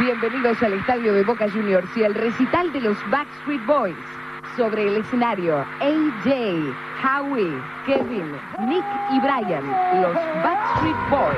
Bienvenidos al estadio de Boca Juniors y al recital de los Backstreet Boys. Sobre el escenario, AJ, Howie, Kevin, Nick y Brian, los Backstreet Boys.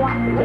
Hola,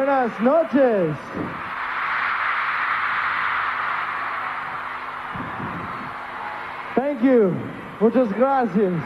Buenas noches. Thank you. Muchas gracias.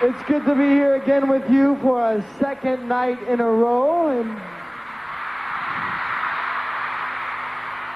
It's good to be here again with you for a second night in a row. And,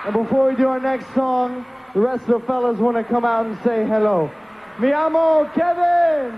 and before we do our next song, the rest of the fellas want to come out and say hello. Mi amo Kevin.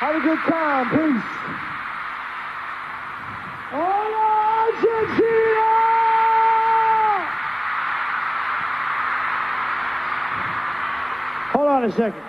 Have a good time. Peace. On a second.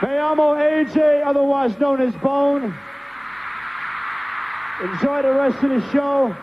Me llamo AJ, otherwise known as Bone. Enjoy the rest of the show.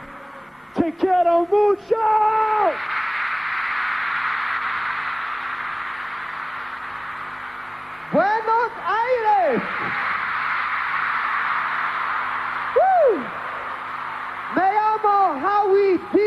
Te quiero mucho! Buenos Aires! Woo! Me llamo Howie D.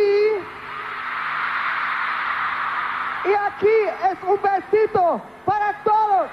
Y aquí es un besito para todos.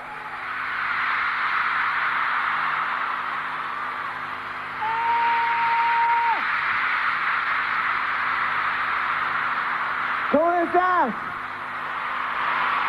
¿Cómo estás?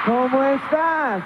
¿Cómo estás?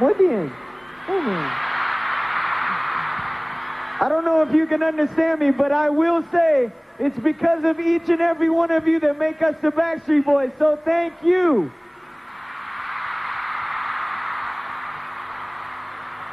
Muy bien. Muy bien. I don't know if you can understand me, but I will say it's because of each and every one of you that make us the Backstreet Boys. So thank you.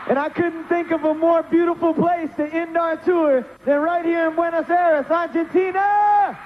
And I couldn't think of a more beautiful place to end our tour than right here in Buenos Aires, Argentina.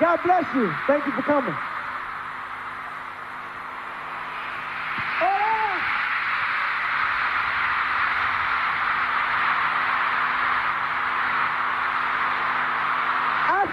God bless you. Thank you for coming.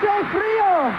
Hace frío.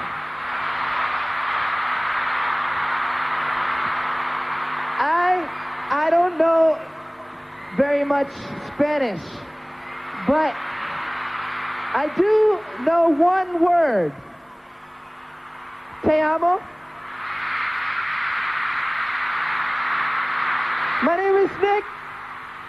I I don't know very much Spanish, but I do know one word. Te amo. My name is Nick.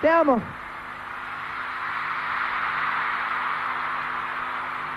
Te amo.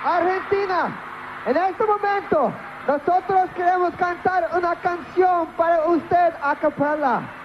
Argentina, en este momento nosotros queremos cantar una canción para usted a capella.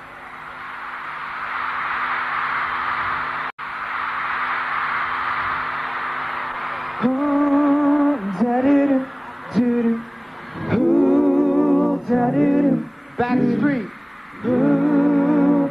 Backstreet.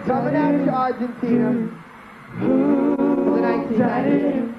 Coming out to Argentina. The 1990s.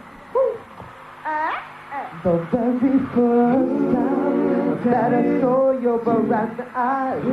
The very first time that I saw your veranda eyes,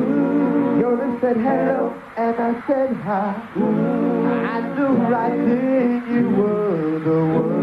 your lips said hello and I said hi. I knew right then you were the one.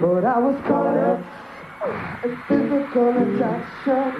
But I was caught up in physical attraction.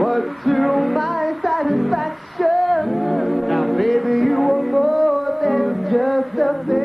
But to my satisfaction, now baby you were more than just a thing.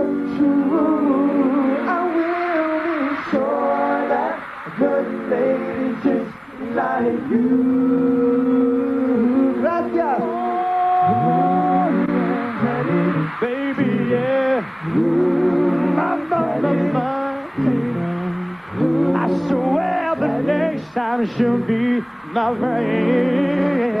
Time she'll be my friend.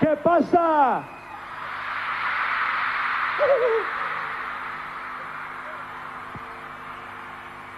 ¿Qué pasa?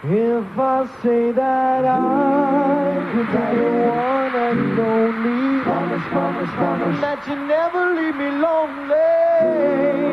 If I say that I could be the one and only, promise, promise, promise that you never leave me lonely.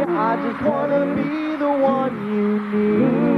I just wanna be the one you need.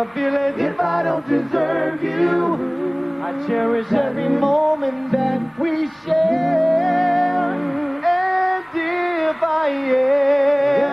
Sometimes I feel as if I don't deserve you. I cherish every moment that we share. And if I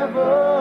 ever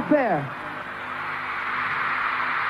out there.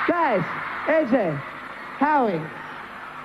Guys, AJ, Howie.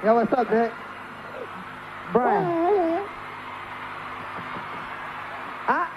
Yo, what's up, there? Brian. I,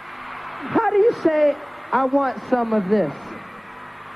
how do you say, I want some of this?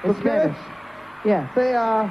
In Spanish. Yeah. Say, uh,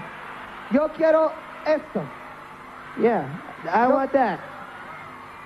yo quiero esto. Yeah, I yo, want that.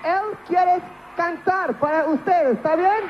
Él quiere cantar para ustedes, ¿está bien?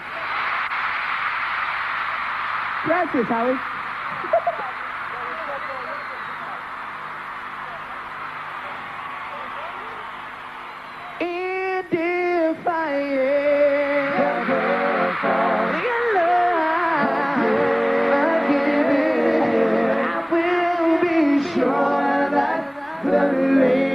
practice, Howie.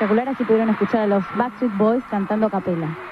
espectacular, así pudieron escuchar a los Backstreet Boys cantando a capela.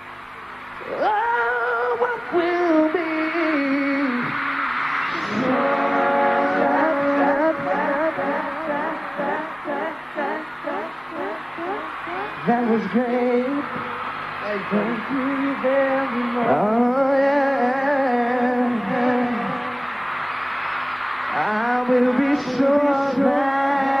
be sure that,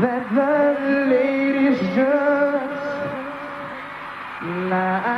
that the ladies just like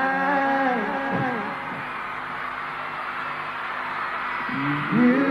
you.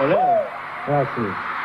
Olé. Gracias.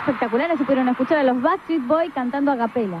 espectacular, así pudieron escuchar a los Backstreet Boys cantando a capela.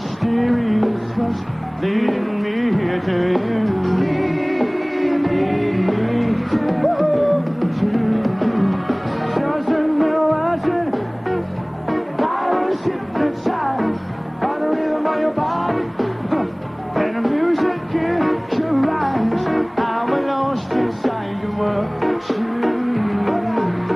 Mysterious leading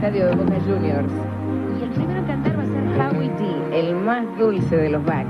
estadio de Boca Juniors. Y el primero en cantar va a ser Howie D, el más dulce de los Back,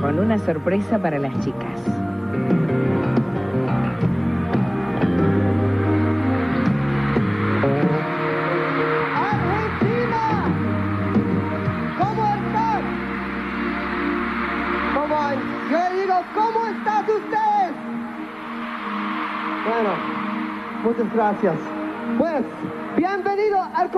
con una sorpresa para las chicas. Argentina, ¿cómo están? ¿Cómo hay? Yo le digo, ¿cómo están ustedes? Bueno, muchas gracias.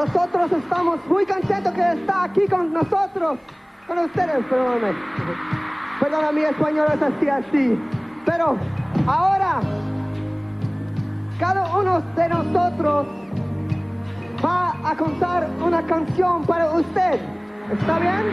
Nosotros estamos muy contentos que está aquí con nosotros, con ustedes, perdóname. Perdona, mi español es así, así. Pero ahora, cada uno de nosotros va a contar una canción para usted. ¿Está bien?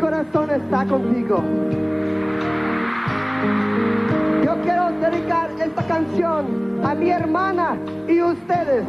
Corazón está contigo. Yo quiero dedicar esta canción a mi hermana y ustedes.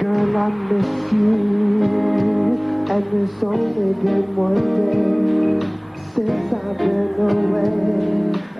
Girl, I miss you, and it's only been one day since I've been away.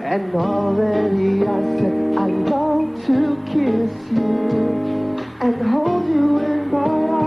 And already I said I long to kiss you and hold you in my arms.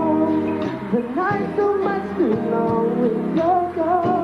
The night so much too long when you're gone,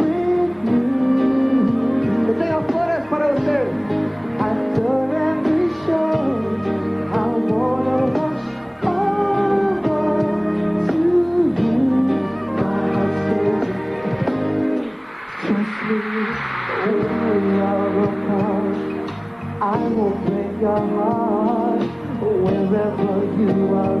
heart. Wherever you are,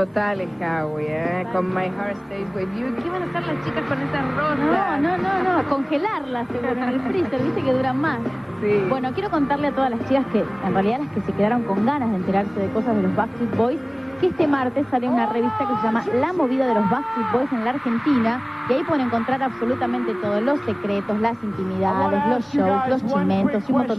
divino total es Howie, ¿eh? Con My Heart Stays With You. ¿Qué van a hacer las chicas con esas No, rosas? no, no, no, congelarla seguro en el freezer, viste que duran más. Sí. Bueno, quiero contarle a todas las chicas que, en realidad las que se quedaron con ganas de enterarse de cosas de los Backstreet Boys, que este martes sale una revista que se llama La movida de los Backstreet Boys en la Argentina, y ahí pueden encontrar absolutamente todo, los secretos, las intimidades, los shows, los chimentos y un montón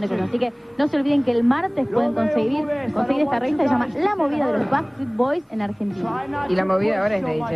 de cosas. Así que no se olviden que el martes pueden conseguir, conseguir esta revista que se llama La movida de los Backstreet Boys en Argentina. Y la movida ahora es de AJ.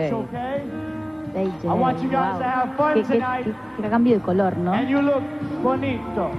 DJ, I want you guys to have fun Qué- qué- tonight. qué- qué cambio de color, ¿no? And you look bonito.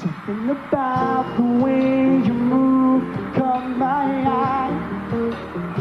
Something about the way you move caught my eye.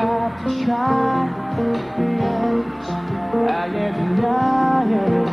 Have to try. Yes, I am dying.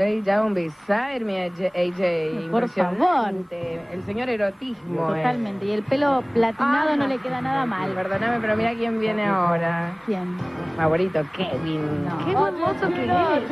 ¿Eh? Ay, Lay Down Beside Me, AJ. Por Impresionante. El señor erotismo. eh. Totalmente. Y el pelo platinado Ah, no le queda nada mal. Perdóname, pero mira quién viene ahora. ¿Quién? Favorito, Kevin. No. Qué hermoso que es.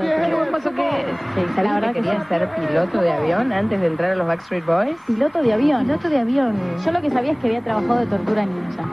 Qué hermoso que es. Sí, ¿Sabes la verdad que que quería ser piloto de avión antes de entrar a los Backstreet Boys? Piloto de avión. Piloto de avión. Yo lo que sabía es que había trabajado de tortura ninja.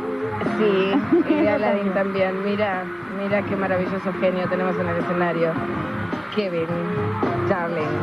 Sí, y Yo Aladdin también. Mira, mira qué maravilloso genio tenemos en el escenario. Kevin, darling.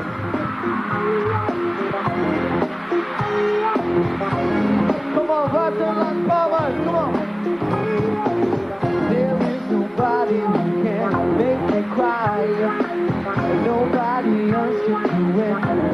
Come on, rock the like power, come on. There is nobody who can make me cry. Nobody else can do it.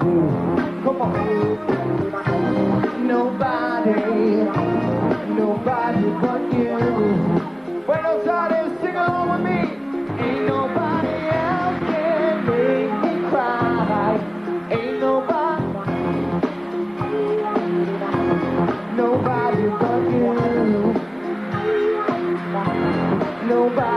Come on.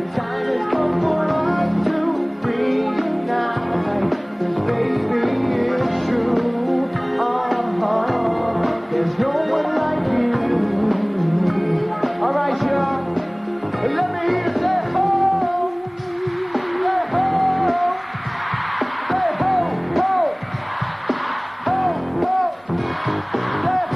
time.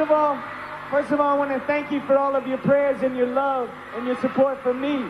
of all, first of all, I want to thank you for all of your prayers and your love and your support for me.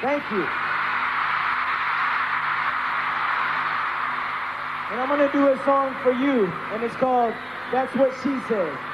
Thank you. And I'm going to do a song for you, and it's called That's What She Said.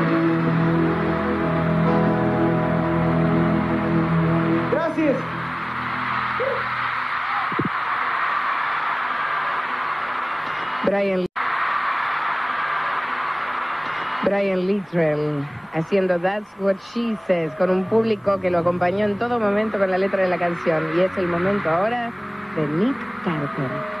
Haciendo That's What She Says con un público que lo acompañó en todo momento con la letra de la canción. Y es el momento ahora de Nick Carter.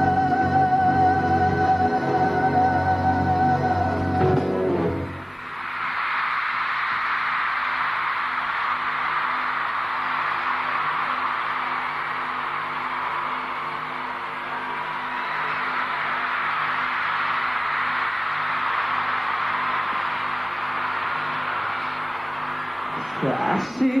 así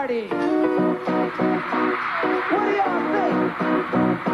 party. What do y'all think?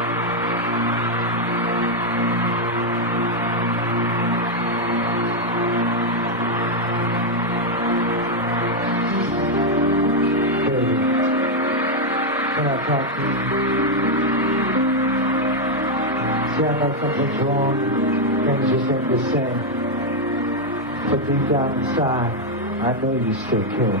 inside, I know you still care.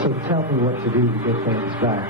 So tell me what to do to get things back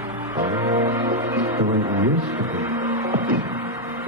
the way they used to be.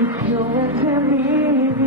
If you're to me, if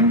you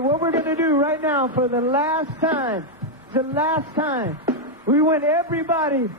What we're going to do right now for the last time, the last time, we want everybody,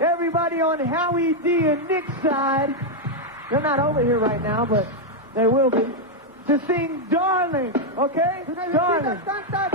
everybody on Howie D and Nick's side, they're not over here right now, but they will be, to sing Darling, okay? Darling.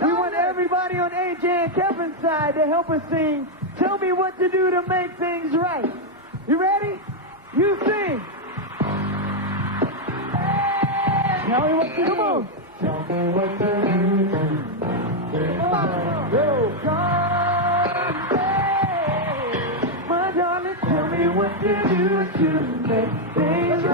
We want everybody on AJ and Kevin's side to help us sing Tell Me What to Do to Make Things Right. You ready? You sing. Tell me what to do. Come on. Mama.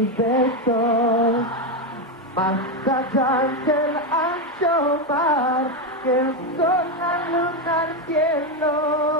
un más allá del ancho mar que el sol, la luna, el cielo.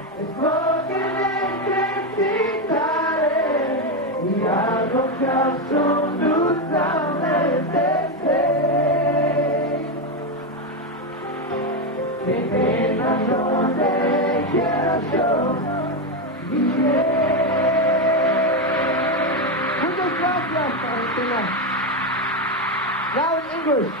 Now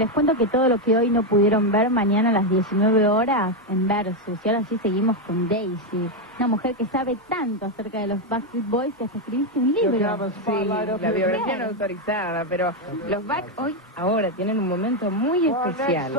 les cuento que todo lo que hoy no pudieron ver mañana a las 19 horas en Versus. Y ahora sí seguimos con Daisy, una mujer que sabe tanto acerca de los Backstreet Boys que hasta escribiste un libro. Sí, la biografía no autorizada, pero los Back hoy, ahora, tienen un momento muy especial.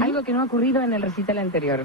Algo que no ha ocurrido en el recital anterior.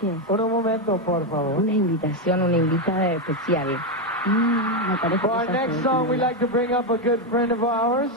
¿Qué? Por un momento, por favor. Una invitación, una invitada especial. Mm, me parece For our next song, we'd like to bring up a good friend of ours.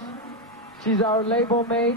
She's our label mate.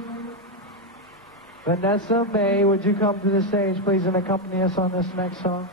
Vanessa Mae, would you come to the stage, please, and accompany us on this next song?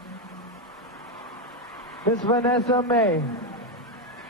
Miss Vanessa Mae.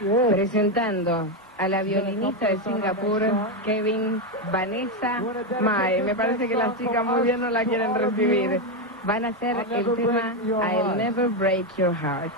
Yes. Presentando a la violinista de Singapur, Kevin Vanessa Mae. Me parece que las chicas muy bien no la quieren recibir. Van a hacer el tema I'll Never Break Your Heart.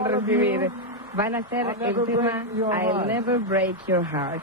Recibir. Van a hacer el tema I'll Never Break Your Heart.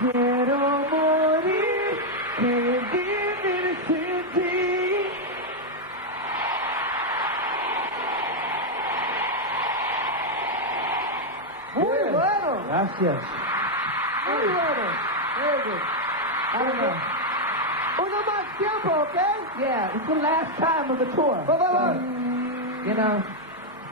quiero morir de vivir sin ti. Muy bueno. Gracias.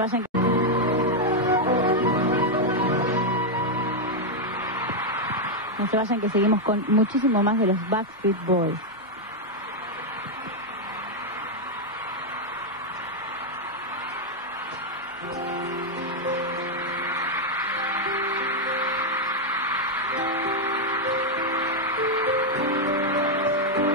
No se vayan que seguimos con muchísimo más de los Backstreet Boys.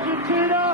Argentina.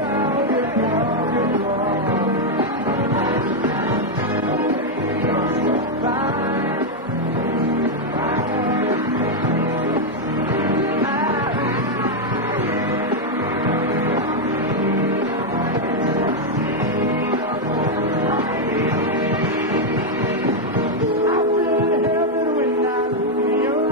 Bye.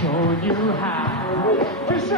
show you how. Just say,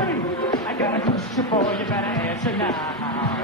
I got a question for you, better answer now.